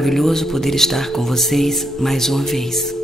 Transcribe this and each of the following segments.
maravilhoso poder estar com vocês mais uma vez.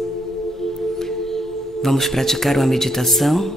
Vamos praticar uma meditação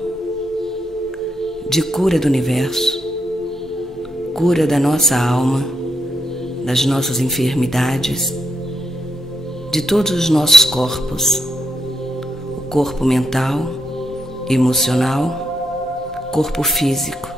de cura do universo, cura da nossa alma, das nossas enfermidades, de todos os nossos corpos, o corpo mental, emocional, corpo físico.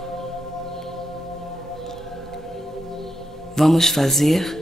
Vamos fazer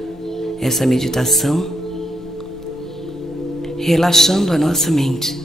essa meditação relaxando a nossa mente.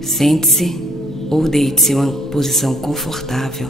Sente-se ou deite-se em uma posição confortável.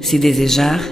Se desejar,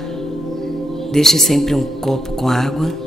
deixe sempre um copo com água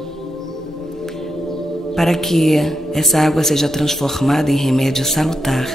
para que essa água seja transformada em remédio salutar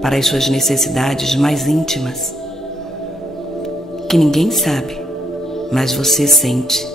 para as suas necessidades mais íntimas, que ninguém sabe, mas você sente.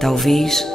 Talvez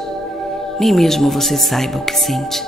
nem mesmo você saiba o que sente,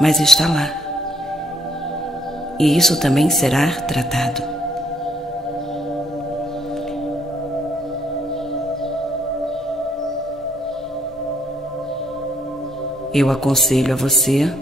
mas está lá. E isso também será tratado. Eu aconselho a você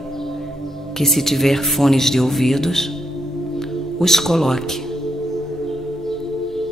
que, se tiver fones de ouvidos, os coloque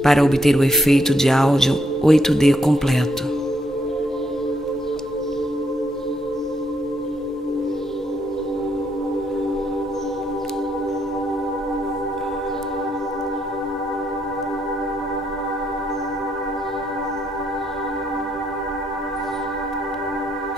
para obter o efeito de áudio 8D completo.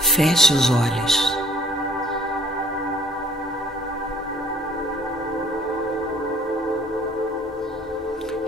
Feche os olhos.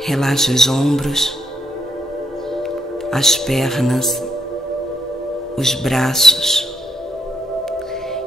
Relaxe os ombros, as pernas, os braços.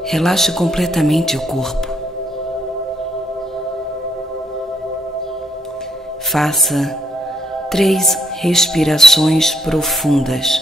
Relaxe completamente o corpo. Faça três respirações profundas.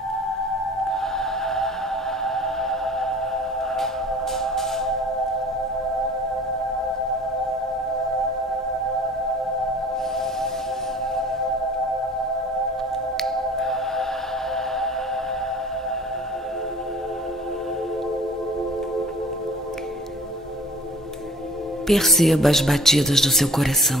Perceba as batidas do seu coração.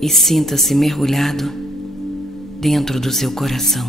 E sinta-se mergulhado dentro do seu coração.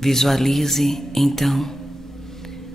Visualize então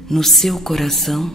no seu coração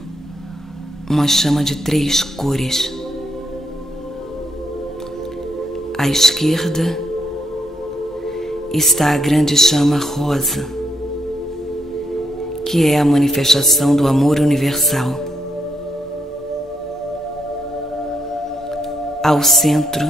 uma chama de três cores. À esquerda, está a grande chama rosa, que é a manifestação do amor universal. Ao centro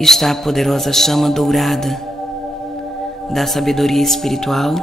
está a poderosa chama dourada da sabedoria espiritual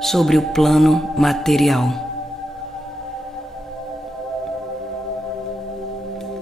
sobre o plano material.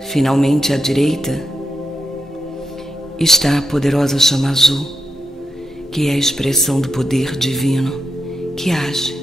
Finalmente, à direita está a poderosa chama azul que é a expressão do poder divino que age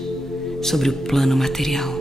sobre o plano material.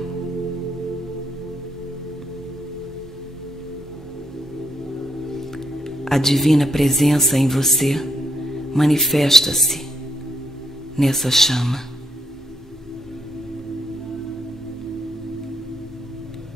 A divina presença em você manifesta-se nessa chama.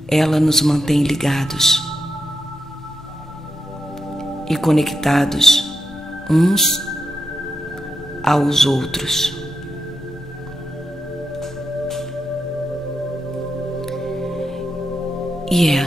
Ela nos mantém ligados e conectados uns aos outros. E é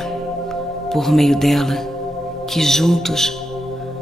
por meio dela que juntos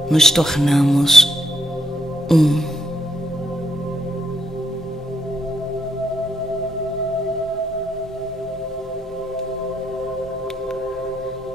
nos tornamos um.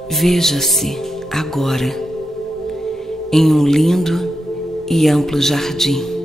Veja-se agora em um lindo e amplo jardim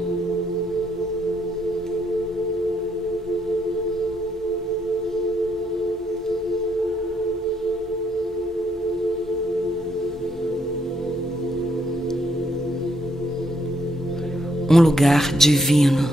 um lugar divino,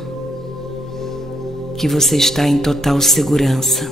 que você está em total segurança.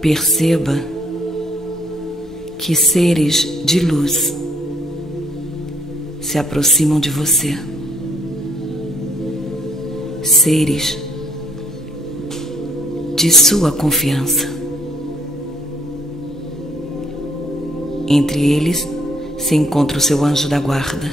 Perceba que seres de luz se aproximam de você. Seres de sua confiança. Entre eles se encontra o seu anjo da guarda.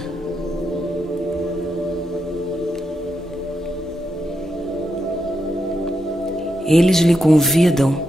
Eles lhe convidam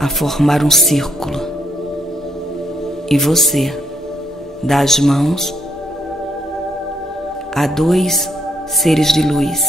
a formar um círculo e você dá as mãos a dois seres de luz.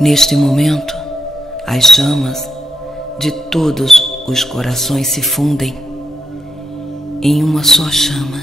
Neste momento, as chamas de todos os corações se fundem em uma só chama.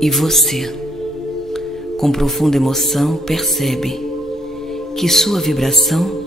E você, com profunda emoção, percebe que sua vibração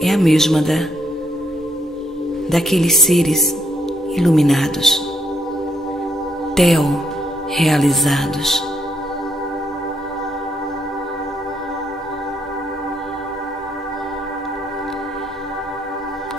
é a mesma da daqueles seres iluminados, tel realizados.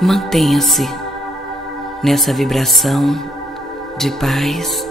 Mantenha-se nessa vibração de paz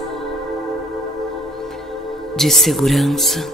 de segurança,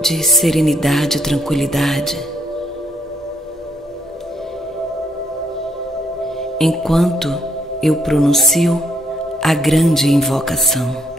de serenidade e tranquilidade. Enquanto eu pronuncio a grande invocação.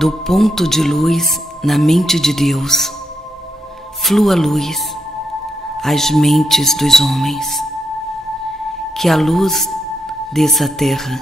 Do ponto de luz na mente de Deus, flua luz as mentes dos homens. Que a luz dessa terra,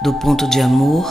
do ponto de amor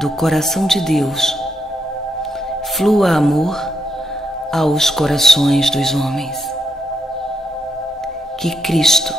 do coração de Deus, flua amor aos corações dos homens. Que Cristo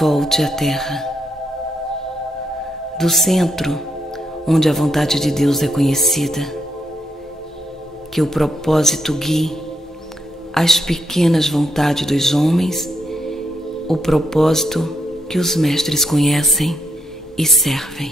volte à terra, do centro onde a vontade de Deus é conhecida, que o propósito guie as pequenas vontades dos homens, o propósito que os mestres conhecem e servem.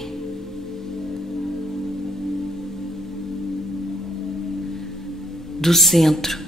Do centro,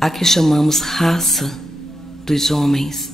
a que chamamos raça dos homens,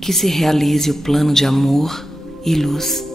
que se realize o plano de amor e luz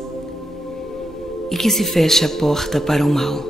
e que se feche a porta para o mal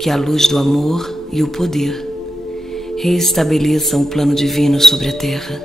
que a luz do amor e o poder reestabeleçam o plano divino sobre a terra.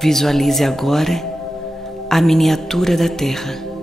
Visualize agora a miniatura da Terra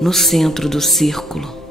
no centro do círculo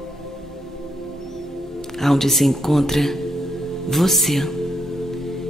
onde se encontra você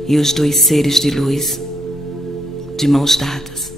e os dois seres de luz de mãos dadas.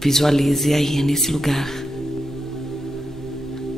Visualize aí nesse lugar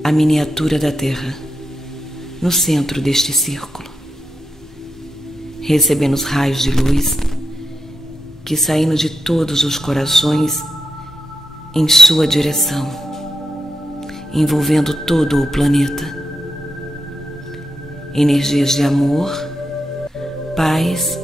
a miniatura da Terra no centro deste círculo, recebendo os raios de luz que saindo de todos os corações em sua direção, envolvendo todo o planeta energias de amor, paz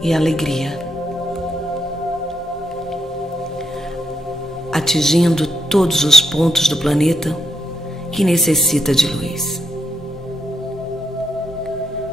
e alegria, atingindo todos os pontos do planeta que necessita de luz.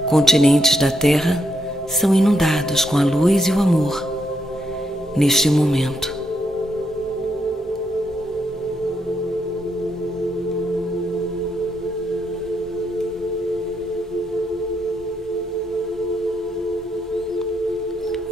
Continentes da Terra são inundados com a luz e o amor neste momento.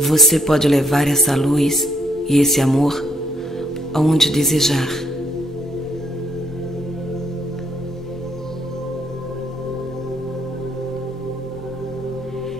Você pode levar essa luz e esse amor aonde desejar.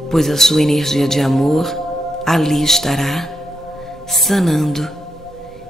pois a sua energia de amor ali estará, sanando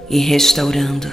e restaurando.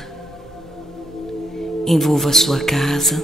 Envolva sua casa,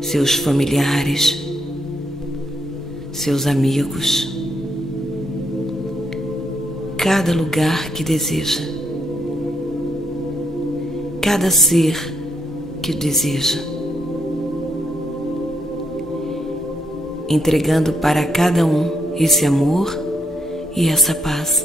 seus familiares, seus amigos, cada lugar que deseja, cada ser que deseja. entregando para cada um esse amor e essa paz.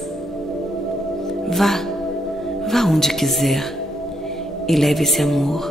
Vá, vá onde quiser e leve esse amor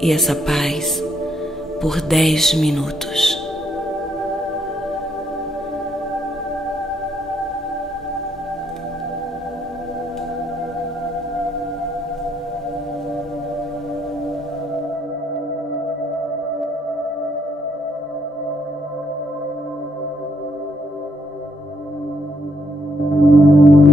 e essa paz por dez minutos.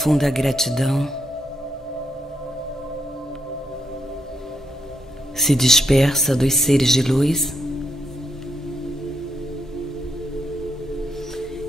Profunda gratidão, se dispersa dos seres de luz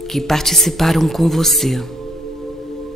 que participaram com você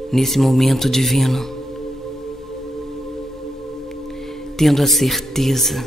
nesse momento divino, tendo a certeza,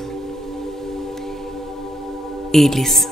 eles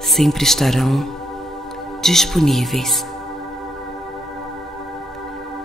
sempre estarão disponíveis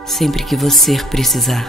sempre que você precisar.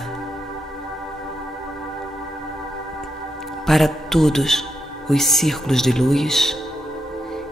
Para todos os círculos de luz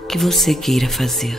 que você queira fazer.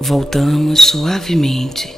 Voltamos suavemente,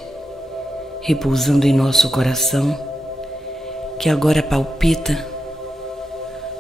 repousando em nosso coração, que agora palpita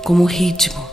como ritmo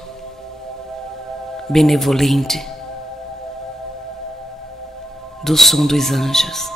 benevolente do som dos anjos.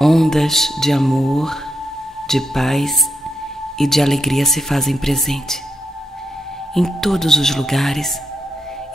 Ondas de amor, de paz e de alegria se fazem presente em todos os lugares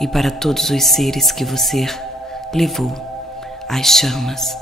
e para todos os seres que você levou às chamas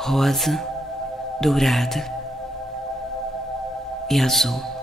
rosa, dourada e azul.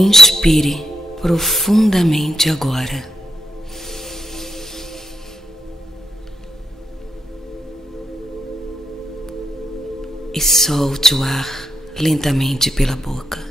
Inspire profundamente agora. E solte o ar lentamente pela boca.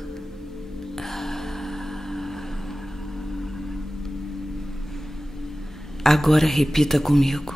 Agora repita comigo.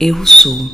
Eu sou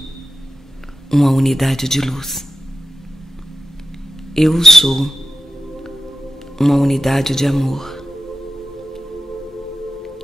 uma unidade de luz. Eu sou uma unidade de amor.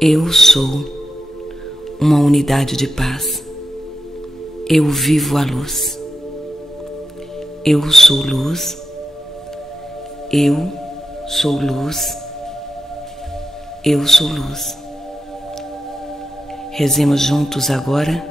Eu sou uma unidade de paz. Eu vivo a luz. Eu sou luz, eu sou luz, eu sou luz. Rezemos juntos agora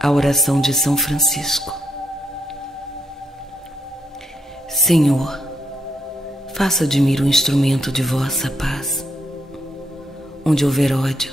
a oração de São Francisco. Senhor, faça de mim um instrumento de vossa paz. Onde houver ódio,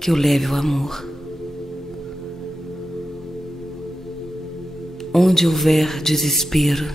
que eu leve o amor Onde houver desespero,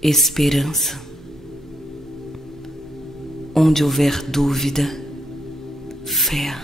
esperança. Onde houver dúvida, fé.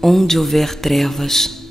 Onde houver trevas,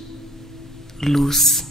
luz.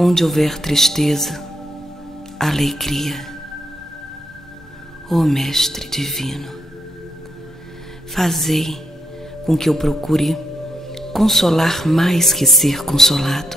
Onde houver tristeza, alegria. Ó oh, Mestre Divino, fazei com que eu procure consolar mais que ser consolado,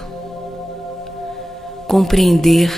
compreender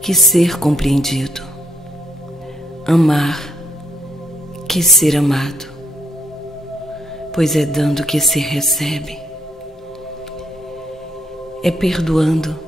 que ser compreendido, amar que ser amado, pois é dando que se recebe, é perdoando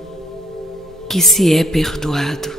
que se é perdoado,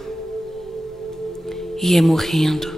e é morrendo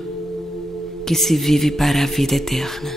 que se vive para a vida eterna.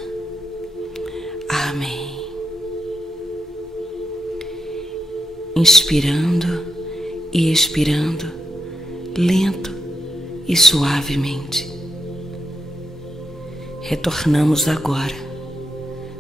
Amém. Inspirando e expirando, lento e suavemente. Retornamos agora,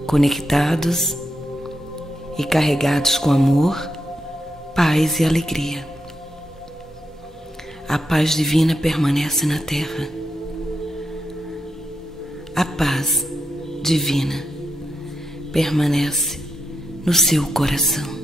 conectados e carregados com amor, paz e alegria. A paz divina permanece na terra. A paz divina permanece no seu coração.